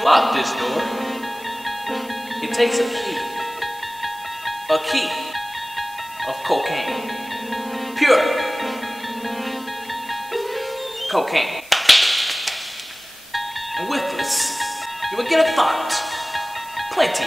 store. It takes a key. A key of cocaine. Pure cocaine. And with this, you will get a thought. Plenty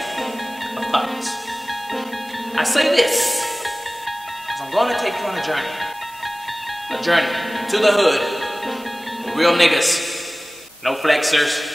of thoughts. I say this, because I'm going to take you on a journey. A journey to the hood. Real niggas. No flexers.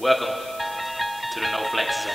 Welcome to the No Flex Zone.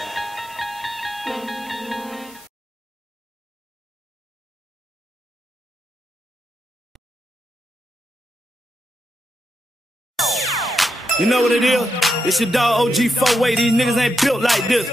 You know what it is? It's your dog OG 4 way. These niggas ain't built like this.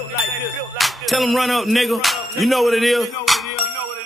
Tell them run up, nigga. You know what it is.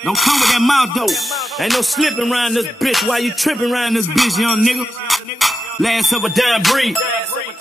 Don't come with that mouth though. Ain't no slipping around this bitch. Why you tripping around this bitch, young nigga? Last of a dying breed.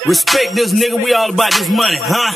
Respect this nigga. We all about this money, huh?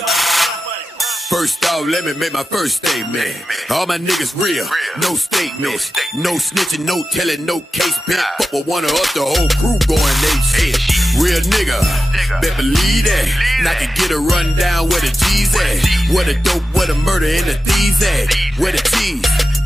First off, let me make my first statement. All my niggas real, no statements, no snitching, no telling, no case bent. Fuck with one of us, the whole crew going they shit. Real nigga, bet believe that. And I can get a rundown where the G's at, where the dope, where the murder and the thieves at, where the cheese.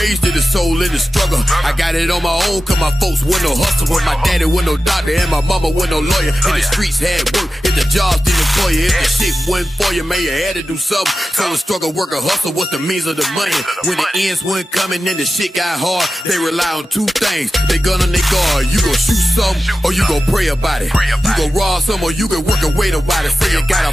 Raised to the soul in the struggle. I got it on my own, cause my folks were no hustle. With my daddy was no doctor, and my mama was no lawyer. And the streets had work, if the jobs didn't employ you. If the shit wasn't for you, man, you had to do something. So the struggle, work, or hustle was the means of the money. When the ends weren't coming and the shit got hard, they rely on two things. They gun on their guard. You gon' shoot something, or you gon' pray about it. You gon' rob some, or you gon' work a to about it. Say you got a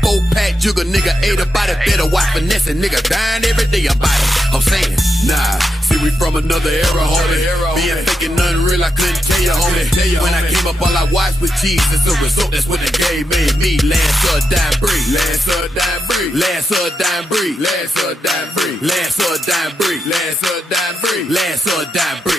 four pack, jugger nigga ate about it. Better watch finesse nigga dying every day about it. I'm saying, nah. We from another era, homie. Being faking nothing real, I couldn't tell you, homie. When I came up, all I watched was cheese. It's a result, that's what the game made me. Last of a dying breed. Last of a dying breed. Last of a dying breed. Last of a dying breed. Last of a dying breed. Last of a dying breed. Last dying breed.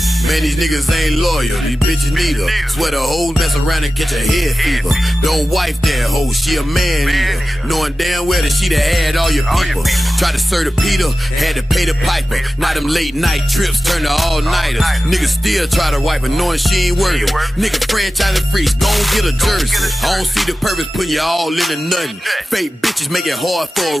Man, these niggas ain't loyal. These bitches need her. Swear the hoes mess around and catch a head fever. Don't wife that hoe, she a man eater. Knowing damn well that she done had all your people. Try to serve the Peter, had to pay the piper. Them late night trips turn to all nighters. Niggas still try to wipe her, knowing she ain't worth it. Nigga franchise freeze, gon' get a jersey. I don't see the purpose putting you all into nothing. Fake bitches make it hard for a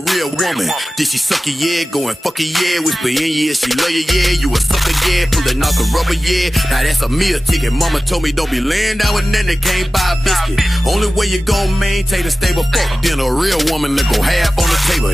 real woman. Did she suck your yeah, going fuck your yeah, whisper in yeah, she love you yeah, you a sucker yeah, pulling out the rubber yeah. Now that's a meal ticket. Mama told me don't be laying down with nothing that can't buy a biscuit. Only way you gon' maintain a stable fuck, then a real woman to go half on the table.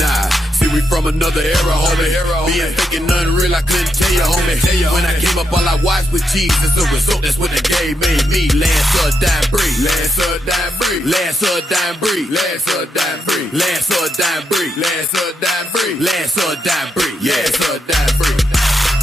Nah, we from another era, homie. Being thinking nothing real, I couldn't tell you, homie. When I came up, all I watched was cheese. It's a result, that's what the game made me. Last of a dying breed. Last of a dying breed. Last of a dying breed. Last of a dying breed. Last of a dying breed. Last of a dying breed. Last of a dying breed. Of a dying breed.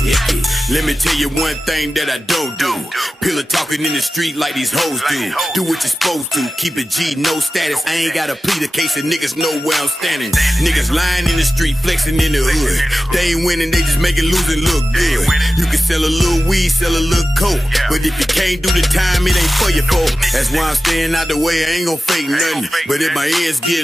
Icky. Let me tell you one thing that I don't do. Pillar talking in the street like these hoes do. Do what you're supposed to. Keep it G, no status. I ain't gotta plead a case of niggas know where I'm standing. Niggas lying in the street, flexing in the hood. They ain't winning, they just making losing look good. You can sell a little weed, sell a little coke. But if you can't do the time, it ain't for your folk. That's why I'm staying out the way. I ain't gon' fake nothing. But if my ends get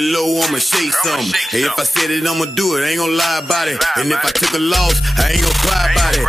low, I'ma shake something. And if I said it, I'ma do it. I ain't gon' lie about it. And if I took a loss, I ain't gon' cry about it.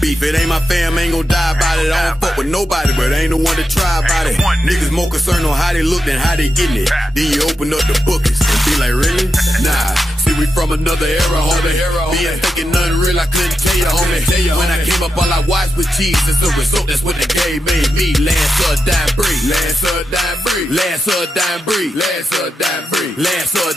Beef, it ain't my fam, ain't gon' die about it. I don't fuck with nobody, but ain't the one to try about it. Niggas more concerned on how they look than how they getting it. Then you open up the bookings and be like, really? Nah. See, we from another era, homie. Being thinking nothing real, I couldn't tell you, homie. When I came up, all I watched was cheese. It's a result, that's what the game made me. Last of a dying breed. Last of a dying breed. Last of a dying breed. Last of a dying breed. Last of a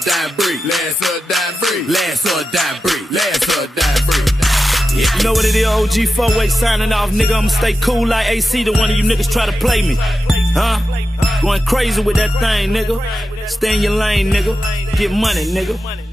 dying breed. Last breed. Last of a dime breed. You know what it is, OG 4 way signing off, nigga. I'ma stay cool like AC to one of you niggas try to play me. Huh? Going crazy with that thing, nigga. Stay in your lane, nigga. Get money, nigga.